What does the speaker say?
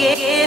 get